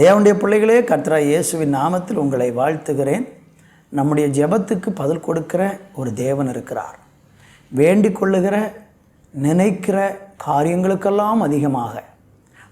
தேவனுடைய பிள்ளைகளே கர்த்தரா இயேசுவின் நாமத்தில் உங்களை வாழ்த்துகிறேன். நம்முடைய ஜெபத்துக்கு பதில் கொடுக்கிற ஒரு தேவன் இருக்கிறார். வேண்டிக் கொள்ளுகிற நினைக்கிற காரியங்களுக்கெல்லாம் அதிகமாக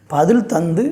பதில் தந்து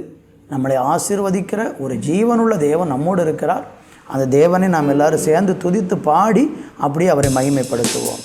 நம்மளை ஆசீர்வதிக்கிற ஒரு ஜீவனுள்ள தேவன் நம்மோடு இருக்கிறார். அந்த தேவனை நாம் எல்லாரும் சேர்ந்து துதித்து பாடி அப்படியே அவரை மகிமைப்படுத்துவோம்.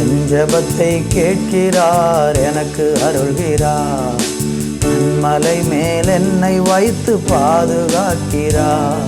என் ஜெபத்தை கேட்கிறார் எனக்கு அருள்கிறார். மலை மேல் என்னை வைத்து பாதுகாக்கிறார்.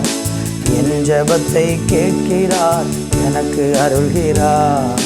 என் ஜெபத்தை கேட்கிறார் எனக்கு அருள்கிறார்.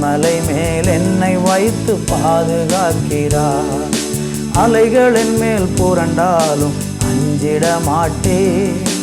மலை மேல் என்னை வைத்து பாதுகாக்கிறார். அலைகளின் மேல் புரண்டாலும் அஞ்சிட மாட்டேன்.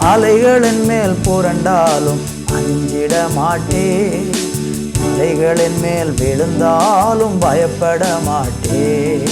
அலைகளின் மேல் புரண்டாலும் அஞ்சிட மாட்டேன் மலைகளின் மேல் விழுந்தாலும் பயப்பட மாட்டேன்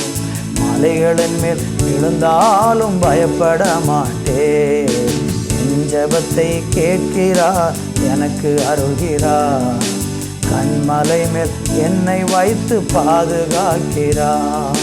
மலைகளின் மேல் விழுந்தாலும் பயப்பட மாட்டேன் என் ஜபத்தை கேட்கிறார் எனக்கு அருள்கிறார். கண்மலை மேல் என்னை வைத்து பாதுகாக்கிறார்.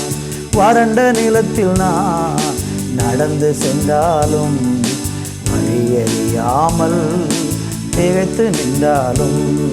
வறண்ட நிலத்தில் நான் நடந்து சென்றாலும் வழியறியாமல் திகைத்து நின்றாலும்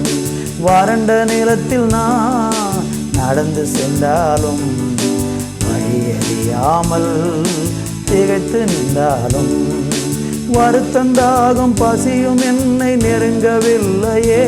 வறண்ட நிலத்தில் நான் நடந்து சென்றாலும் வழியறியாமல் திகைத்து நின்றாலும் வருத்தந்தாகம் பசியும் என்னை நெருங்கவில்லையே.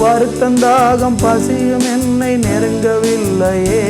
வருத்தந்தாகம் பசியும் என்னை நெருங்கவில்லையே.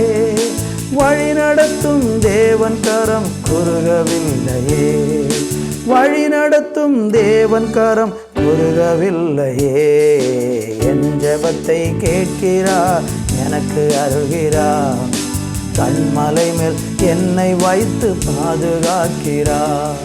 வழி நடத்தும் தேவன் கரம் குறுகவில்லையே. வழி நடத்தும் தேவன் கரம் முருகவில்லையே என் ஜபத்தை கேட்கிறார் எனக்கு அருகிறார். கண்மலை மேல் என்னை வைத்து பாதுகாக்கிறார்.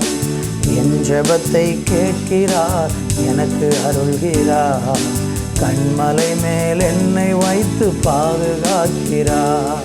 என் ஜபத்தை கேட்கிறார் எனக்கு அருள்கிறார். கண்மலை மேல் என்னை வைத்து பாதுகாக்கிறார்.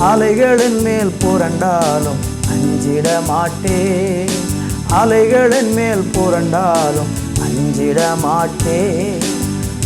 அலைகளின் மேல் புரண்டாலும் அஞ்சிட மாட்டேன். அலைகளின் மேல் புரண்டாலும் அஞ்சிட மாட்டே.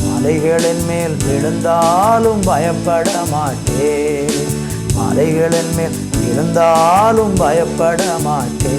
மலைகளின் மேல் விழுந்தாலும் பயப்பட மாட்டே. மலைகளின் மேல் விழுந்தாலும் பயப்பட மாட்டே.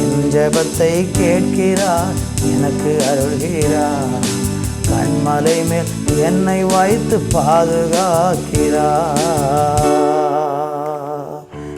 என் ஜபத்தை கேட்கிறார் எனக்கு அருள்கிறார். கண்மலை மேல் என்னை வைத்து பாதுகாக்கிறார்.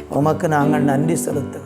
உமக்கு நாங்கள் நன்றி செலுத்துகிறோம்.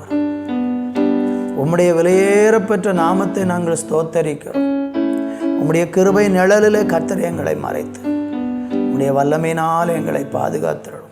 உம்முடைய விலையேறப்பெற்ற நாமத்தை நாங்கள் ஸ்தோத்தரிக்கிறோம். உம்முடைய கிருபை நிழலிலே கத்தர் எங்களை மறைத்து உம்முடைய வல்லமையினால் எங்களை பாதுகாத்துடும்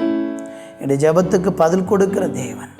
எங்களுடைய ஜெபத்துக்கு பதில் கொடுக்கிற தேவன்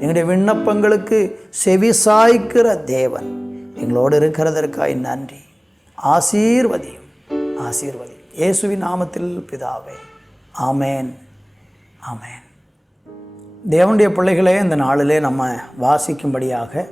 எங்களுடைய விண்ணப்பங்களுக்கு செவி சாய்க்கிற தேவன் எங்களோடு இருக்கிறதற்காய் நன்றி. ஆசீர்வதியும் ஆசீர்வதியும். இயேசுவின் நாமத்தில் பிதாவே. ஆமேன். ஆமேன். தேவனுடைய பிள்ளைகளே இந்த நாளிலே நம்ம வாசிக்கும்படியாக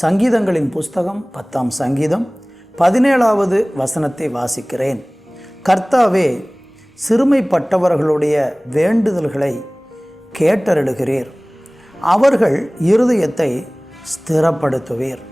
சங்கீதங்களின் புஸ்தகம் பத்தாம் சங்கீதம் பதினேழாவது வசனத்தை வாசிக்கிறேன். கர்த்தாவே சிறுமைப்பட்டவர்களுடைய வேண்டுதல்களை கேட்டறிடுகிறீர் அவர்கள் இருதயத்தை ஸ்திரப்படுத்துவீர்.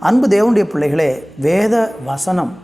அன்பு தேவனுடைய பிள்ளைகளே வேத வசனம்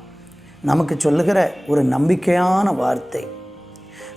நமக்கு சொல்லுகிற ஒரு நம்பிக்கையான வார்த்தை.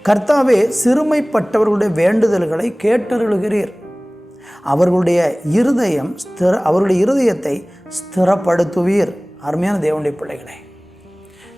கர்த்தாவே சிறுமைப்பட்டவர்களுடைய வேண்டுதல்களை கேட்டருளுகிறீர். அவர்களுடைய இருதயம் ஸ்திர அவருடைய இருதயத்தை ஸ்திரப்படுத்துவீர். அருமையான தேவனுடைய பிள்ளைகளே.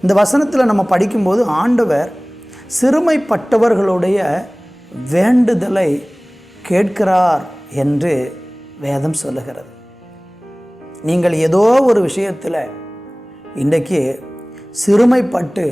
இந்த வசனத்தில் நம்ம படிக்கும்போது ஆண்டவர் சிறுமைப்பட்டவர்களுடைய வேண்டுதலை கேட்கிறார் என்று வேதம் சொல்லுகிறது. நீங்கள் ஏதோ ஒரு விஷயத்தில் இன்றைக்கு சிறுமைப்பட்டு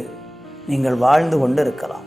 நீங்கள் வாழ்ந்து கொண்டு இருக்கலாம்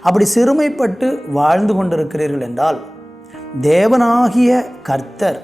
அப்படி சிறுமைப்பட்டு வாழ்ந்து கொண்டிருக்கிறீர்கள் என்றால் தேவனாகிய கர்த்தர்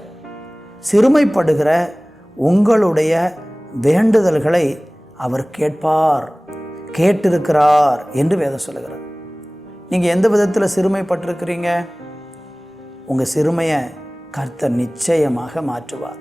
சிறுமைப்படுகிற உங்களுடைய வேண்டுதல்களை அவர் கேட்பார் கேட்டிருக்கிறார் என்று வேதம் சொல்லுகிறார் நீங்கள் எந்த விதத்தில் சிறுமைப்பட்டிருக்கிறீங்க? உங்கள் சிறுமையை கர்த்தர் நிச்சயமாக மாற்றுவார்.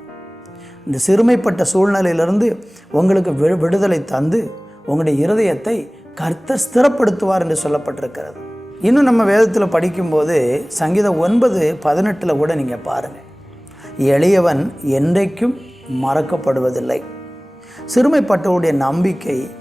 இந்த சிறுமைப்பட்ட சூழ்நிலையிலிருந்து உங்களுக்கு விடுதலை தந்து உங்களுடைய இருதயத்தை கர்த்தர் ஸ்திரப்படுத்துவார் என்று சொல்லப்பட்டிருக்கிறது. இன்னும் நம்ம வேதத்தில் படிக்கும்போது சங்கீதம் ஒன்பது பதினெட்டில் கூட நீங்கள் பாருங்கள் எளியவன் என்றைக்கும் மறக்கப்படுவதில்லை. சிறுமைப்பட்டவருடைய நம்பிக்கை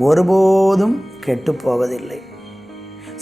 ஒருபோதும் கெட்டுப் போவதில்லை.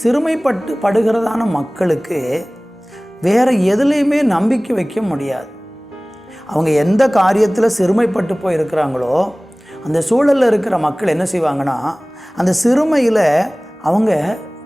சிறுமைப்பட்டு படுகிறதான மக்களுக்கு வேறு எதுலேயுமே நம்பிக்கை வைக்க முடியாது. அவங்க எந்த காரியத்தில் சிறுமைப்பட்டு போய் இருக்கிறாங்களோ அந்த சூழலில் இருக்கிற மக்கள் என்ன செய்வாங்கன்னா அந்த சிறுமையில் அவங்க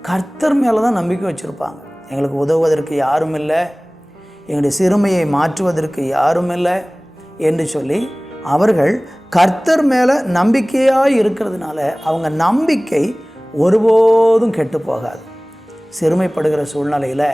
கர்த்தர் மேலே தான் நம்பிக்கை வச்சுருப்பாங்க. எங்களுக்கு உதவுவதற்கு யாரும் இல்லை. எங்களுடைய சிறுமையை மாற்றுவதற்கு யாரும் இல்லை என்று சொல்லி அவர்கள் கர்த்தர் மேலே நம்பிக்கையாக இருக்கிறதுனால அவங்க நம்பிக்கை ஒருபோதும் கெட்டு போகாது. சிறுமைப்படுகிற சூழ்நிலையில்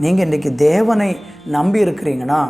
நீங்கள் இன்றைக்கி தேவனை நம்பி இருக்கிறீங்கன்னா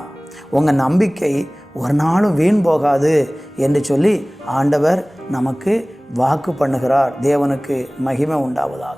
உங்கள் நம்பிக்கை ஒரு நாளும் வீண் போகாது என்று சொல்லி ஆண்டவர் நமக்கு வாக்கு பண்ணுகிறார். தேவனுக்கு மகிமை உண்டாவதாக.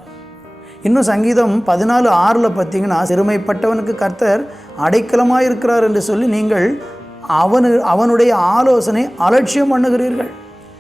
இன்னும் சங்கீதம் பதினாலு ஆறில் பார்த்தீங்கன்னா சிறுமைப்பட்டவனுக்கு கர்த்தர் அடைக்கலமாக இருக்கிறார் என்று சொல்லி நீங்கள் அவனு அவனுடைய ஆலோசனை அலட்சியம் பண்ணுகிறீர்கள்.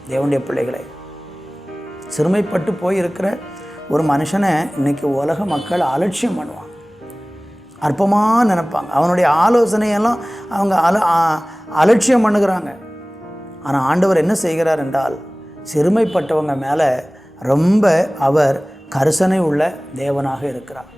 தேவனுடைய பிள்ளைகளை. சிறுமைப்பட்டு போயிருக்கிற ஒரு மனுஷனை இன்னைக்கு உலக மக்கள் அலட்சியம் பண்ணுவாங்க. அற்பமாக நினைப்பாங்க. அவனுடைய ஆலோசனையெல்லாம் அவங்க அல அலட்சியம் பண்ணுகிறாங்க. ஆனால் ஆண்டவர் என்ன செய்கிறார் என்றால் சிறுமைப்பட்டவங்க மேலே ரொம்ப அவர் கரிசனை உள்ள தேவனாக இருக்கிறார்.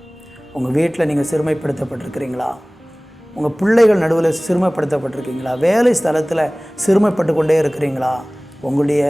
உங்கள் வீட்டில் நீங்கள் சிறுமைப்படுத்தப்பட்டிருக்கிறீங்களா உங்கள் பிள்ளைகள் நடுவில் சிறுமைப்படுத்தப்பட்டிருக்கீங்களா வேலை ஸ்தலத்தில் சிறுமைப்பட்டு கொண்டே இருக்கிறீங்களா? உங்களுடைய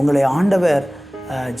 உங்களை ஆண்டவர்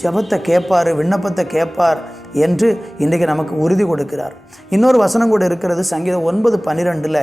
ஜபத்தை ஜெபத்தை கேட்பார் விண்ணப்பத்தை கேட்பார் என்று இன்றைக்கு நமக்கு உறுதி கொடுக்கிறார். இன்னொரு வசனம் கூட இருக்கிறது சங்கீதம் ஒன்பது பன்னிரெண்டில்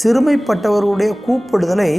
சிறுமைப்பட்டவருடைய கூப்பிடுதலை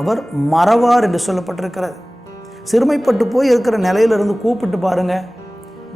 அவர் மறவார் என்று சொல்லப்பட்டிருக்கிறது. சிறுமைப்பட்டு போய் இருக்கிற நிலையிலிருந்து கூப்பிட்டு பாருங்கள்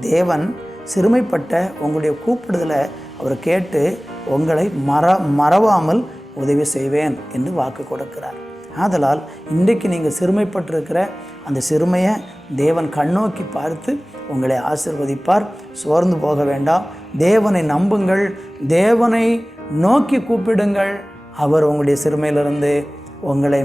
தேவன் சிறுமைப்பட்ட உங்களுடைய கூப்பிடுதலை அவர் கேட்டு உங்களை மற மறவாமல் உதவி செய்வேன் என்று வாக்கு கொடுக்கிறார். ஆதலால் இன்றைக்கு நீங்கள் சிறுமைப்பட்டிருக்கிற அந்த சிறுமையை தேவன் கண்ணோக்கி பார்த்து உங்களை ஆசிர்வதிப்பார். சோர்ந்து போக வேண்டாம். தேவனை நம்புங்கள். தேவனை நோக்கி கூப்பிடுங்கள். அவர் உங்களுடைய சிறுமையிலிருந்து உங்களை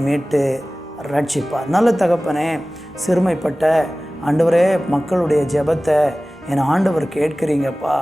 மீட்டு ரட்சிப்பார். நல்ல தகப்பனே சிறுமைப்பட்ட ஆண்டவரே மக்களுடைய ஜெபத்தை என் ஆண்டவர் கேட்கிறீங்கப்பா.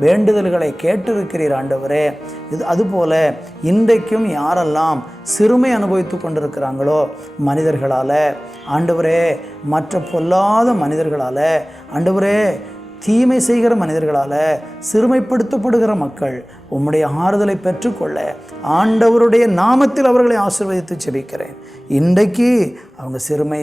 வேண்டுதல்களை கேட்டிருக்கிறீர் ஆண்டவரே. இது அதுபோல இன்றைக்கும் யாரெல்லாம் சிறுமை அனுபவித்து கொண்டிருக்கிறாங்களோ மனிதர்களால் ஆண்டவரே மற்ற பொல்லாத மனிதர்களால் ஆண்டவரே தீமை செய்கிற மனிதர்களால் சிறுமைப்படுத்தப்படுகிற மக்கள் உம்முடைய ஆறுதலை பெற்றுக்கொள்ள ஆண்டவருடைய நாமத்தில் அவர்களை ஆசிர்வதித்து ஜெபிக்கிறேன். இன்றைக்கு அவங்க சிறுமை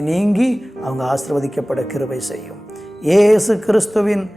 நீங்கி அவங்க ஆசிர்வதிக்கப்பட கிருபை செய்யும். ஏசு கிறிஸ்துவின்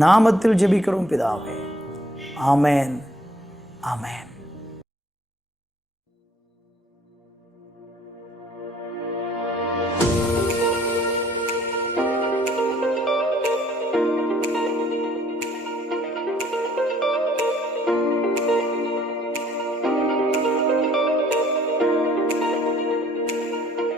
நாமத்தில் ஜெபிக்கிறோம் பிதாவே. ஆமேன். ஆமேன்.